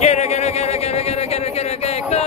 Get it, get it, get it, get it, get it, get it, get it, get it, go!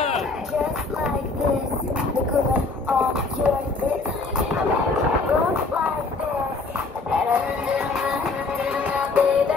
Just like this, the grit on your lips. Like this, and I'm baby.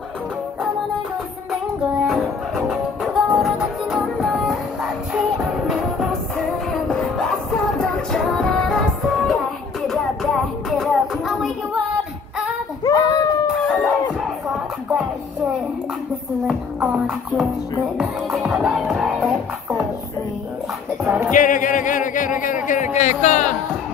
Get it get it get it get it get it get it get it ha!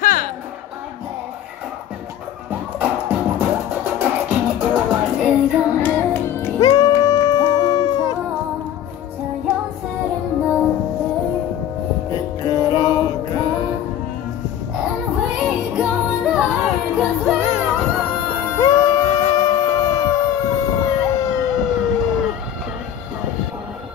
Ha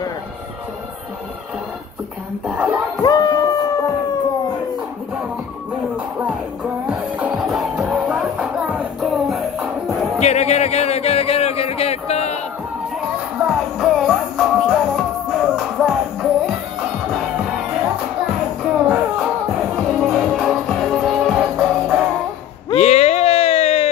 back. We come back. Get it, get it, get it, get it, get it, get it, get it, go!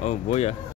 Oh, boy, yeah!